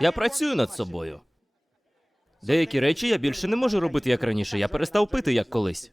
Я працюю над собою. Деякі речі я більше не можу робити як раніше. Я перестав пити як колись.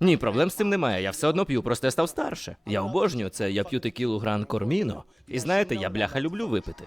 Ні, проблем з цим немає. Я все одно п'ю, просто я став старше. Я обожнюю це, я п'ю текілу гран корміно. І знаєте, я бляха люблю випити.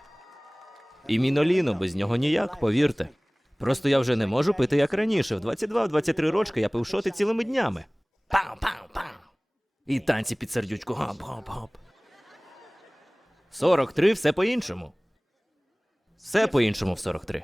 І міноліно, без нього ніяк, повірте. Просто я вже не можу пити як раніше. В 22-23 рочки я пив шоти цілими днями. Пау. І танці під сердючку. Гоп, гоп, гоп. 43 все по-іншому. Все по-іншому в 43.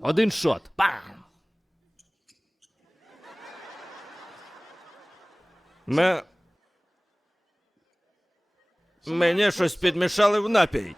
Один шот. Пам! Ме... Мені щось підмішали в напій.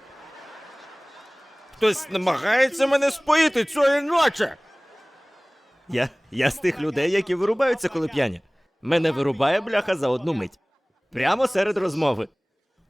Хтось намагається мене споїти цієї ночі. Я, я з тих людей, які вирубаються, коли п'яні. Мене вирубає бляха за одну мить. Прямо серед розмови.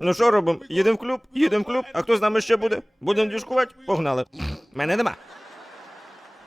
Ну що робимо? Їдемо в клуб, їдемо в клуб, а хто з нами ще буде? Будемо дюшкувати? Погнали. Мене нема.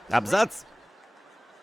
Абзац.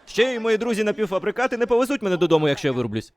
Ще й мої друзі напівфабрикати не повезуть мене додому, якщо я вирублюсь.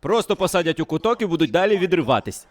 Просто посадять у куток і будуть далі відриватись.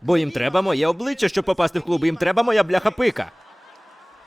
Бо їм треба моє обличчя, щоб попасти в клуб, їм треба моя бляха пика.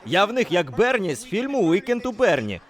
Я в них як Берні з фільму Уікенд у Берні.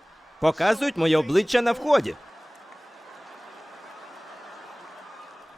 Показують моє обличчя на вході.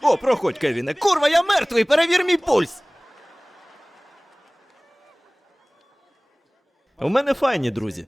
О, проходь, Кевіне. Курва, я мертвий! Перевір мій пульс! У мене файні друзі.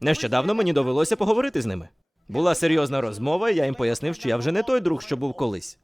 Нещодавно мені довелося поговорити з ними. Була серйозна розмова, і я їм пояснив, що я вже не той друг, що був колись.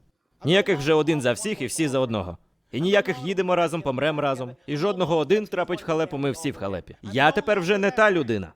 Ніяких вже один за всіх і всі за одного. І ніяких їдемо разом, помрем разом. І жодного один втрапить в халепу, ми всі в халепі. Я тепер вже не та людина.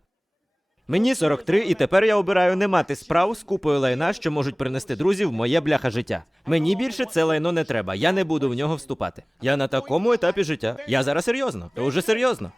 Мені 43, і тепер я обираю не мати справ з купою лайна, що можуть принести друзів в моє бляха життя. Мені більше це лайно не треба, я не буду в нього вступати. Я на такому етапі життя. Я зараз серйозно, дуже серйозно.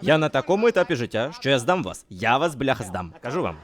Я на такому етапі життя, що я здам вас. Я вас бляха здам. Кажу вам.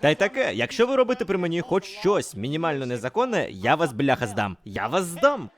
Та й таке, якщо ви робите при мені хоч щось мінімально незаконне, я вас бляха здам. Я вас здам.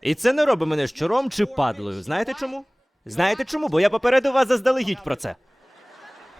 І це не робить мене щуром чи падлою. Знаєте чому? Знаєте чому? Бо я попередив вас заздалегідь про це.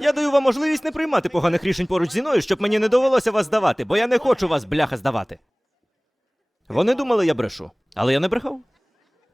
Я даю вам можливість не приймати поганих рішень поруч зі мною, щоб мені не довелося вас здавати, бо я не хочу вас бляха здавати. Вони думали, я брешу, але я не брехав.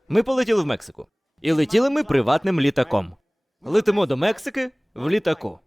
Ми полетіли в Мексику. І летіли ми приватним літаком. Летимо до Мексики в літаку.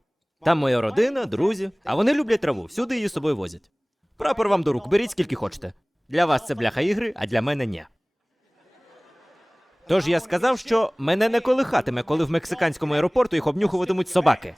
Там моя родина, друзі, а вони люблять траву, всюди її з собою возять. Прапор вам до рук, беріть скільки хочете. Для вас це бляха ігри, а для мене ні. Тож я сказав, що мене не колихатиме, коли в мексиканському аеропорту їх обнюхуватимуть собаки.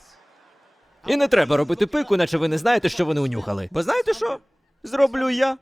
І не треба робити пику, наче ви не знаєте, що вони унюхали. Бо знаєте що? Зроблю я.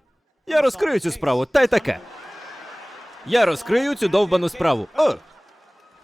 Я розкрию цю справу, та й таке. Я розкрию цю довбану справу. О!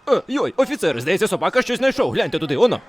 О, йой, офіцер, здається, собака щось знайшов. Гляньте туди, оно.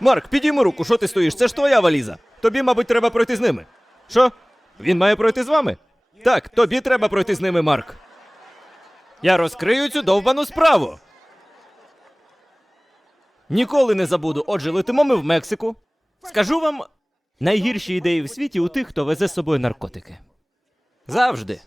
Марк, підійми руку, що ти стоїш? Це ж твоя валіза. Тобі, мабуть, треба пройти з ними. Що? Він має пройти з вами? Так, тобі треба пройти з ними, Марк. Я розкрию цю довбану справу. Ніколи не забуду. Отже, летимо ми в Мексику. Скажу вам найгірші ідеї в світі у тих, хто везе з собою наркотики. Завжди.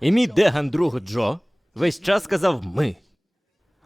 І мій деган друг Джо весь час сказав ми.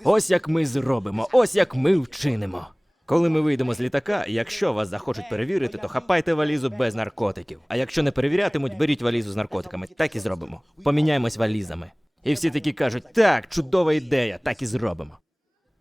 Ось як ми зробимо, ось як ми вчинимо. Коли ми вийдемо з літака, якщо вас захочуть перевірити, то хапайте валізу без наркотиків. А якщо не перевірятимуть, беріть валізу з наркотиками. Так і зробимо. Поміняємось валізами. І всі такі кажуть: так, чудова ідея, так і зробимо.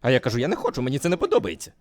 А я кажу, я не хочу, мені це не подобається.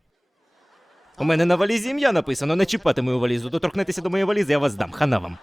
У мене на валізі ім'я написано, не чіпати мою валізу, доторкнетеся до моєї валізи, я вас дам, хана вам.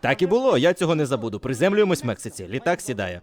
Так і було, я цього не забуду. Приземлюємось в Мексиці, літак сідає.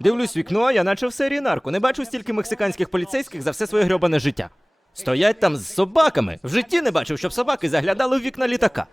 Дивлюсь вікно, а я наче в серії нарко. Не бачив стільки мексиканських поліцейських за все своє грьобане життя. Стоять там з собаками. В житті не бачив, щоб собаки заглядали в вікна літака.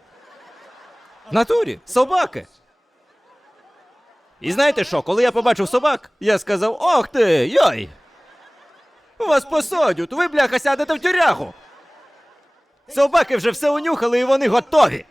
В натурі, собаки. І знаєте що, коли я побачив собак, я сказав: Ох ти, йой! Вас посадять, ви, бляха, сядете в тюрягу. Собаки вже все унюхали і вони готові.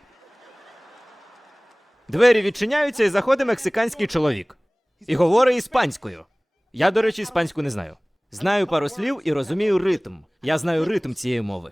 Двері відчиняються і заходить мексиканський чоловік. І говорить іспанською. Я, до речі, іспанську не знаю. Знаю пару слів і розумію ритм. Я знаю ритм цієї мови.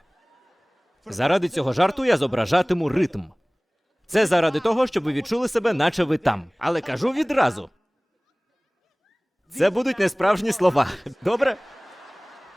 Заради цього жарту я зображатиму ритм. Це заради того, щоб ви відчули себе, наче ви там. Але кажу відразу. Це будуть несправжні слова. Добре?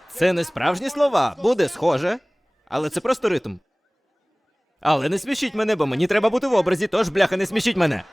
Це не справжні слова. Буде схоже, але це просто ритм. Але не смішіть мене, бо мені треба бути в образі, тож бляха, не смішіть мене.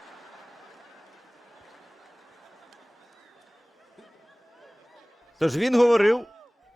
Тож він говорив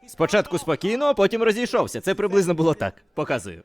спочатку спокійно, а потім розійшовся. Це приблизно було так. Показую.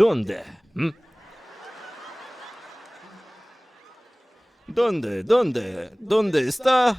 ¿Dónde? ¿Mm? ¿Dónde? ¿Dónde? ¿Dónde está?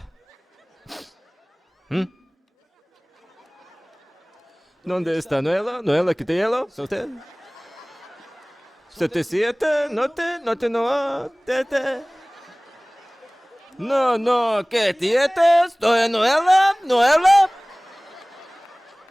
¿Mm? ¿Dónde está Noela? ¿Noela que te hielo? ¿Usted? ¿Usted siete? ¿No te? ¿No te no? ¿Tete? No, no, ¿qué tiete? ¿Estoy Noela? ¿Noela?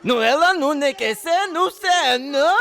¿Noela? ¿No que sé? ¿No sé? ¿No?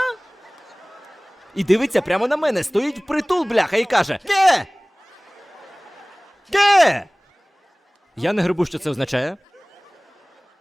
І дивиться прямо на мене, стоїть впритул, бляха, і каже: Ке? Ке? Я не грибу, що це означає.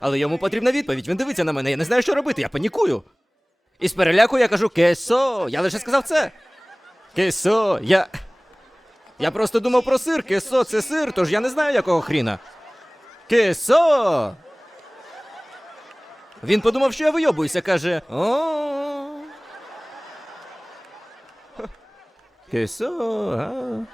Але йому потрібна відповідь. Він дивиться на мене, я не знаю, що робити, я панікую. І з переляку я кажу кесо. Я лише сказав це. Кесо, я. Я просто думав про сир. Кесо це сир, тож я не знаю, якого хріна. Кесо. Він подумав, що я вийобуюся, каже. О.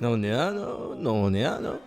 Ну, ано, ну, не ано.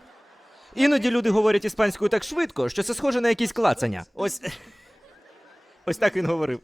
Іноді люди говорять іспанською так швидко, що це схоже на якісь клацання. Ось. Ось так він говорив.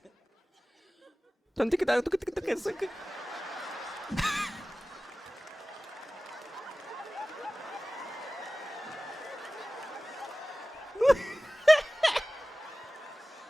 Там тільки так, тільки таке, таке.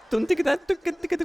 Тун тільки так, тільки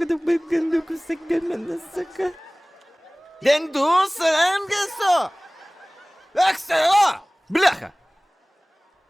Денду серенгесо! Ексео! Бляха!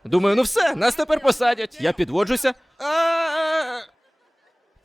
Думаю, ну все, нас тепер посадять. Я підводжуся.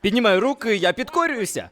Піднімаю руки, я підкорююся.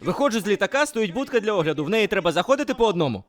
Виходжу з літака, стоїть будка для огляду. В неї треба заходити по одному.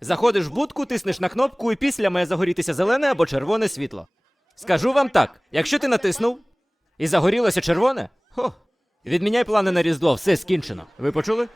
Заходиш в будку, тиснеш на кнопку, і після має загорітися зелене або червоне світло. Скажу вам так: якщо ти натиснув і загорілося червоне, хо, відміняй плани на Різдво, все скінчено. Ви почули?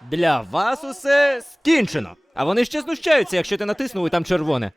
Для вас усе скінчено. А вони ще знущаються, якщо ти натиснув і там червоне.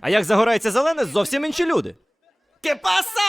А як загорається зелене, зовсім інші люди. Кепаса!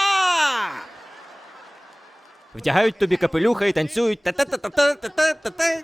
Вдягають тобі капелюха і танцюють. Та-та-та-та-та-та-та-та.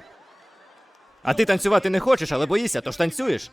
А ти танцювати не хочеш, але боїшся, тож танцюєш.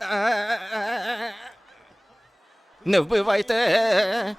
Не вбивайте.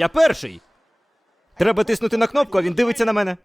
Я перший. Треба тиснути на кнопку, а він дивиться на мене.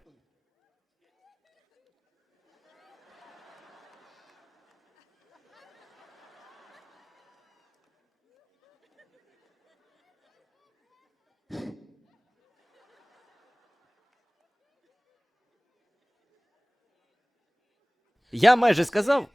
Я майже сказав.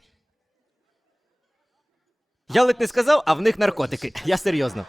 Я ледь не сказав, а в них наркотики. Я серйозно.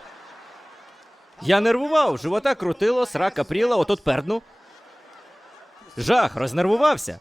Я нервував, живота крутило, срака пріла, отут пердну. Жах, рознервувався.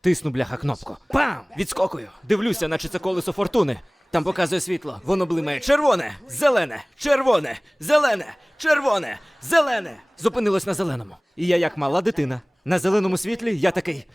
Тисну бляха кнопку. Пам! Відскокую. Дивлюся, наче це колесо фортуни. Там показує світло. Воно блимає червоне, зелене, червоне, зелене, червоне, зелене. Зупинилось на зеленому. І я, як мала дитина, на зеленому світлі я такий.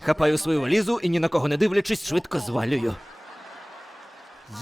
Хапаю свою валізу і ні на кого не дивлячись, швидко звалюю.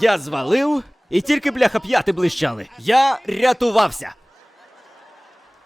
Я звалив, і тільки бляха п'яти блищали. Я рятувався.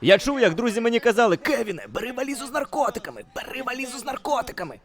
Я чув, як друзі мені казали: Кевіне, бери валізу з наркотиками, бери валізу з наркотиками,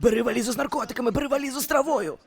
бери валізу з наркотиками, бери валізу з травою.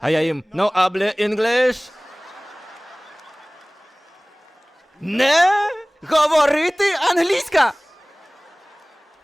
А я їм no hable English. Не говорити англійська.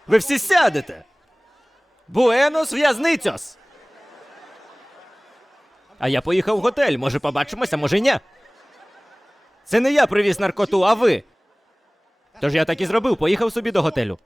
Ви всі сядете. Буенос в'язницьос. А я поїхав в готель. Може, побачимося, може ні. Це не я привіз наркоту, а ви. Тож я так і зробив, поїхав собі до готелю.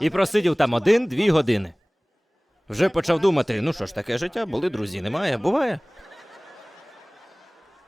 І просидів там один-дві години. Вже почав думати, ну що ж, таке життя, були друзі, немає, буває.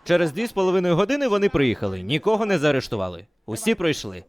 Через дві з половиною години вони приїхали, нікого не заарештували. Усі пройшли.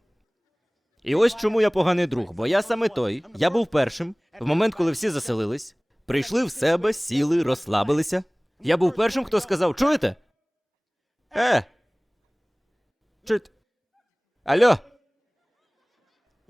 І ось чому я поганий друг, бо я саме той, я був першим, в момент, коли всі заселились, прийшли в себе, сіли, розслабилися. Я був першим, хто сказав: чуєте? Е. Чуєте? Алло.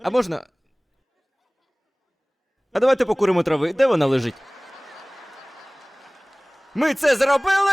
А можна. А давайте покуримо трави. Де вона лежить? Ми це зробили!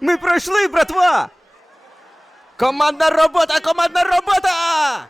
Ми пройшли, братва! Командна робота, командна робота!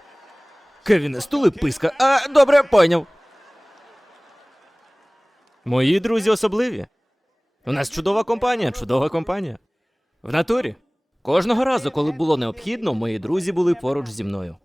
Кевіне, стули писка. А, добре, пойняв. Мої друзі особливі. У нас чудова компанія, чудова компанія. В натурі. Кожного разу, коли було необхідно, мої друзі були поруч зі мною.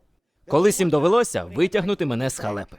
Колись їм довелося витягнути мене з халепи.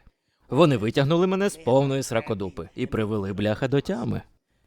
Вони витягнули мене з повної сракодупи і привели бляха до тями.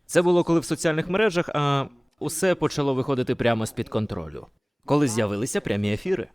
Це було коли в соціальних мережах, а усе почало виходити прямо з-під контролю. Коли з'явилися прямі ефіри,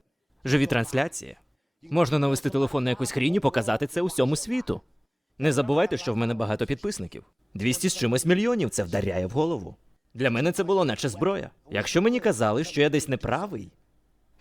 живі трансляції. Можна навести телефон на якусь хрінь і показати це усьому світу. Не забувайте, що в мене багато підписників. 200 з чимось мільйонів це вдаряє в голову. Для мене це було наче зброя. Якщо мені казали, що я десь неправий,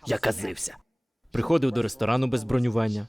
я казився. Приходив до ресторану без бронювання.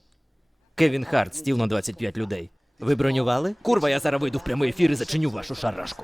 Кевін Харт, стіл на 25 людей. Ви бронювали? Курва, я зараз вийду в прямий ефір і зачиню вашу шарашку.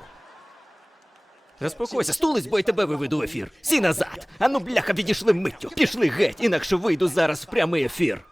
Заспокойся, стулись, бо й тебе виведу в ефір. Сі назад. Ану, бляха, відійшли миттю. Пішли геть, інакше вийду зараз в прямий ефір.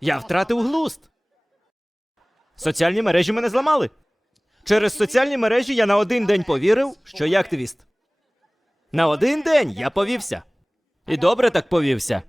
Я втратив глуст. Соціальні мережі мене зламали. Через соціальні мережі я на один день повірив, що я активіст. На один день я повівся. І добре так повівся.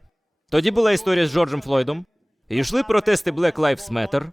Тоді була історія з Джорджем Флойдом. І йшли протести Black Lives Matter.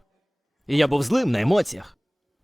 І я був злим на емоціях.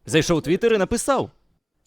Зайшов у Твіттер і написав: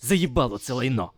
Заїбало це лайно.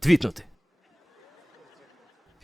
Твітнути.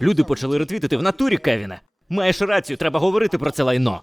Люди почали ретвітити в натурі Кевіне. Маєш рацію, треба говорити про це лайно.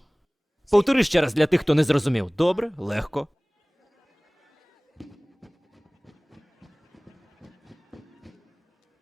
Повтори ще раз для тих, хто не зрозумів. Добре, легко.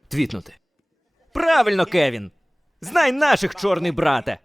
Твітнути. Правильно, Кевін. Знай наших, чорний брате.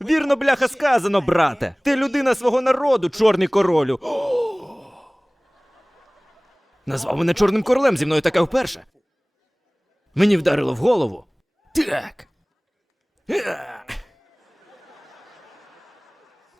Вірно, бляха, сказано, брате. Ти людина свого народу, чорний королю. Назвав мене чорним королем зі мною таке вперше. Мені вдарило в голову. Так.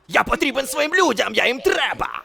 Я потрібен своїм людям, я їм треба.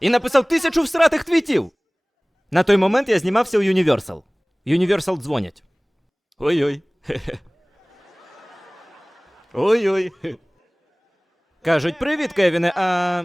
І написав тисячу всратих твітів. На той момент я знімався у Universal. Universal дзвонять. Ой-ой. Ой-ой. Кажуть, привіт, Кевіне, а.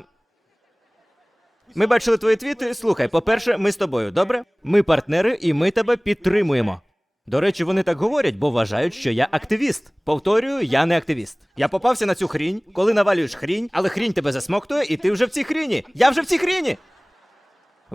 Ми бачили твої твіти. Слухай, по-перше, ми з тобою, добре? Ми партнери і ми тебе підтримуємо. До речі, вони так говорять, бо вважають, що я активіст. Повторюю, я не активіст. Я попався на цю хрінь, коли навалюєш хрінь, але хрінь тебе засмоктує, і ти вже в цій хріні. Я вже в цій хріні.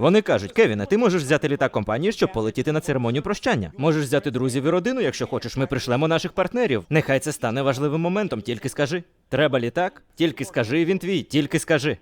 Вони кажуть, Кевіне, ти можеш взяти літак компанії, щоб полетіти на церемонію прощання. Можеш взяти друзів і родину, якщо хочеш. Ми пришлемо наших партнерів. Нехай це стане важливим моментом, тільки скажи. Треба літак? Тільки скажи, він твій, тільки скажи.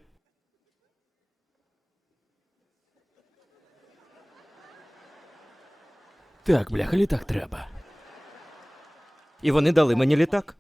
Так, бляха, літак треба. І вони дали мені літак.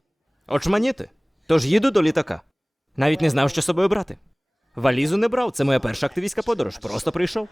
Очманіти. Тож їду до літака. Навіть не знав, що з собою брати. Валізу не брав, це моя перша активістська подорож. Просто прийшов.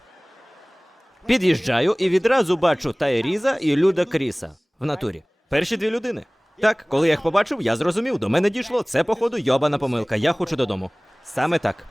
Під'їжджаю і відразу бачу Тайріза і Люда Кріса в натурі. Перші дві людини. Так, коли я їх побачив, я зрозумів, до мене дійшло. Це, походу, йобана помилка. Я хочу додому. Саме так.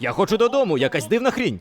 Я хочу додому, якась дивна хрінь.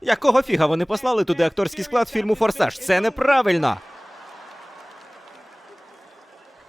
Якого фіга вони послали туди акторський склад фільму Форсаж? Це неправильно.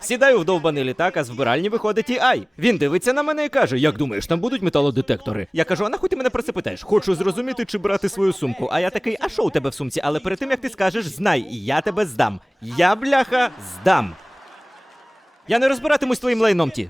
Сідаю в довбаний літак, а з вбиральні виходить і Ай. Він дивиться на мене і каже: Як думаєш, там будуть металодетектори? Я кажу, а нахуй ти мене про це питаєш? Хочу зрозуміти, чи брати свою сумку. А я такий, а що у тебе в сумці? Але перед тим як ти скажеш, знай, я тебе здам. Я, бляха, здам. Я не розбиратимусь твоїм лайном ті.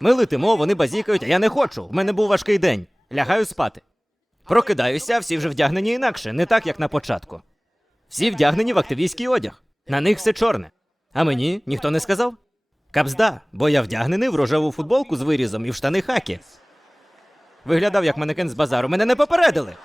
Ми летимо, вони базікають, а я не хочу. В мене був важкий день. Лягаю спати. Прокидаюся, всі вже вдягнені інакше, не так, як на початку. Всі вдягнені в активістський одяг. На них все чорне. А мені ніхто не сказав? Капзда, бо я вдягнений в рожеву футболку з вирізом і в штани хакі. Виглядав як манекен з базару. Мене не попередили.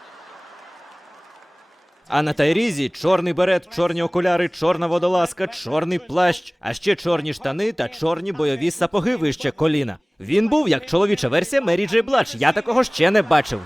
А на Тайрізі чорний берет, чорні окуляри, чорна водолазка, чорний плащ, а ще чорні штани та чорні бойові сапоги вище коліна. Він був як чоловіча версія Мері Джей Бладж. Я такого ще не бачив.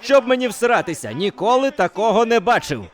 Щоб мені всиратися, ніколи такого не бачив.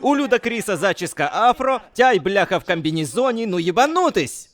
У Люда Кріса зачіска афро, тяй бляха в комбінізоні, ну їбанутись.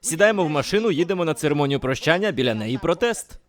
Сідаємо в машину, їдемо на церемонію прощання, біля неї протест.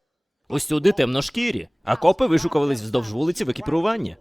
Усюди темношкірі, а копи вишукувались вздовж вулиці в екіпіруванні.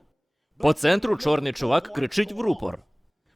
По центру чорний чувак кричить в рупор.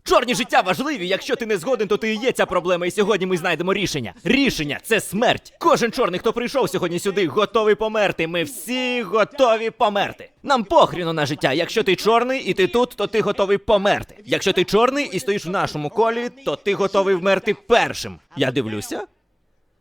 Чорні життя важливі. Якщо ти не згоден, то ти і є ця проблема. І сьогодні ми знайдемо рішення. Рішення це смерть. Кожен чорний, хто прийшов сьогодні сюди, готовий померти. Ми всі готові померти. Нам похріну на життя. Якщо ти чорний і ти тут, то ти готовий померти. Якщо ти чорний і стоїш в нашому колі, то ти готовий вмерти першим. Я дивлюся.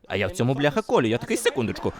А я в цьому бляха колі. Я такий секундочку.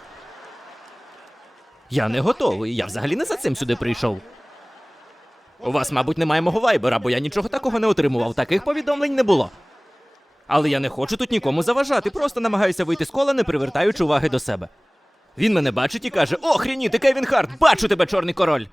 Я не готовий. Я взагалі не за цим сюди прийшов. У вас, мабуть, немає мого вайбера, бо я нічого такого не отримував. Таких повідомлень не було. Але я не хочу тут нікому заважати, просто намагаюся вийти з кола, не привертаючи уваги до себе. Він мене бачить і каже: Охріні, ти Кевін Харт, бачу тебе, чорний король.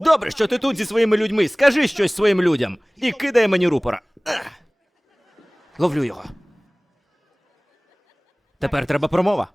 Добре, що ти тут зі своїми людьми. Скажи щось своїм людям. І кидає мені рупора. Ех. Ловлю його. Тепер треба промова.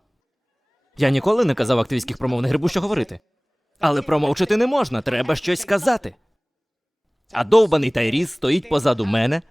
Я ніколи не казав активістських промов, не грибу, що говорити. Але промовчати не можна, треба щось сказати. А довбаний Тайріс стоїть позаду мене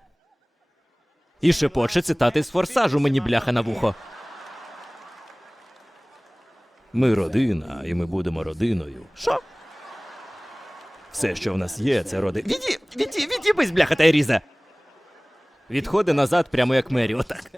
і шепоче цитати з форсажу мені бляха на вухо. Ми родина, і ми будемо родиною. Що? Все, що в нас є, це роди. Віді, віді, відібись, бляха Тайріза. Відходи назад, прямо як Мері, отак.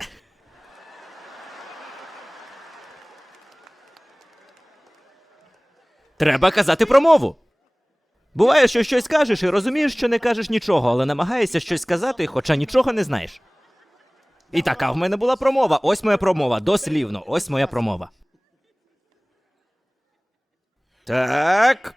Треба казати промову. Буває, що щось кажеш і розумієш, що не кажеш нічого, але намагаєшся щось сказати, хоча нічого не знаєш. І така в мене була промова. Ось моя промова, дослівно, ось моя промова. Так.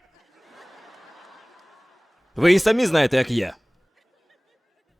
Ви і самі знаєте, як є.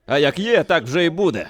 А як є, так вже і буде.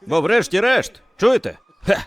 Бо врешті-решт, чуєте? Хе.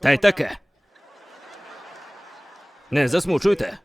Та й таке. Не засмучуйте.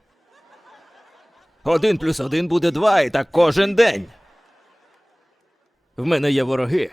Один плюс один буде два, і так кожен день. В мене є вороги.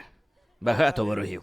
Багато ворогів.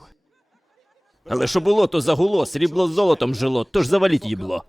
Але що було, то загуло, срібло з золотом жило, тож заваліть їбло.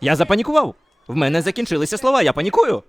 Я запанікував. В мене закінчилися слова, я панікую.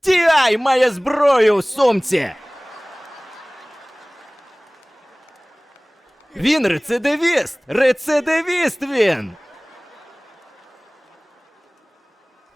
Тіай має зброю сумці. Він рецидивіст! Рецидивіст він!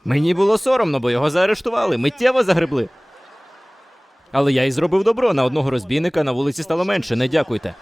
Мені було соромно, бо його заарештували, миттєво загребли. Але я й зробив добро на одного розбійника на вулиці стало менше, не дякуйте.